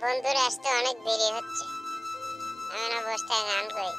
বন্ধুর, আসতে অনেক দেরি হচ্ছে। আমি না বসটায় গান করি।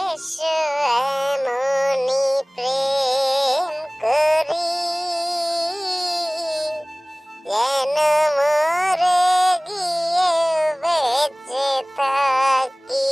এসো এমনি প্রেম করি, যেন মরে গিয়ে বেঁচে থাকি।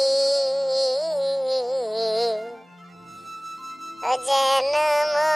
ও যেন মরে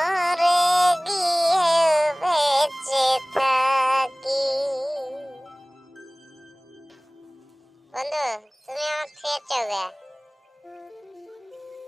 বন্ধু, তুমি আমার খেয়ে চবে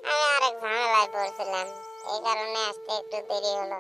আমি আরেক ঝামেলায় পড়ছিলাম, এই কারণে আসতে একটু দেরি হলো।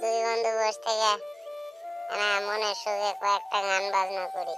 দুই বন্ধু বসে থেকে না মনের সুখে কয়েকটা গান বাজনা করি।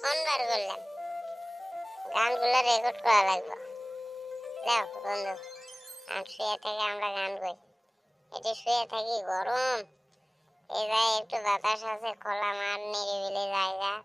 ফোন করলাম গানগুলো রেকর্ড করা লাগবে। যাও, বন্ধু। আর শুয়ে থেকে, আমরা গান করি। এটি শুয়ে থাকি, গরম। এই জায়গায় একটু বাতাস আছে, খোলা মাঠ, নিরিবিলি জায়গা।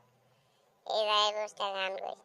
এই জায়গায় বসে গান করি।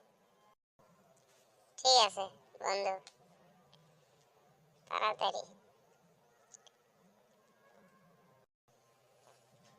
ঠিক আছে, বন্ধু। তাড়াতাড়ি।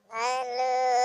ভালোবাসা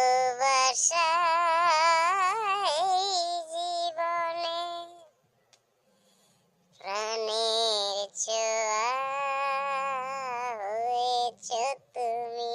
হয়েছ তুমি?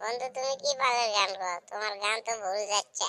বন্ধু, তুমি কি বালের গান গো? তোমার গান তো ভুল যাচ্ছে।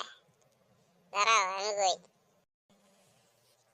দাঁড়াও, আমি কই?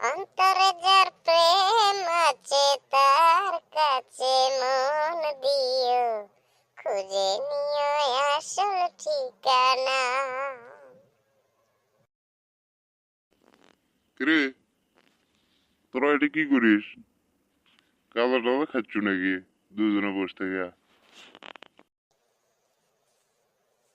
অন্তরে যার প্রেম আছে, তার কাছে মন দিও। খুঁজে নিও আসল ঠিকানা। কিরে? তোরা এটা কি করিস? কাদা টাদা খাচ্ছ নাকি? দুজনে বসে থেকে।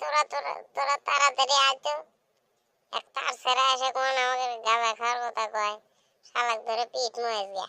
তোরা তোরা তোরা তাড়াতাড়ি আয় তো এক তার এসে কোন আমাকে গাঁজা খাওয়ার কথা কয়? শালাক ধরে পিঠ মহেশ গিয়া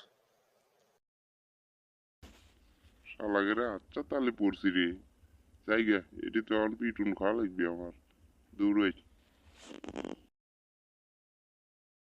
শালাগেরা আচ্ছা তাহলে পড়ছি রে। এটি তো পিটুন খাওয়া লাগবে আমার। দৌড়াই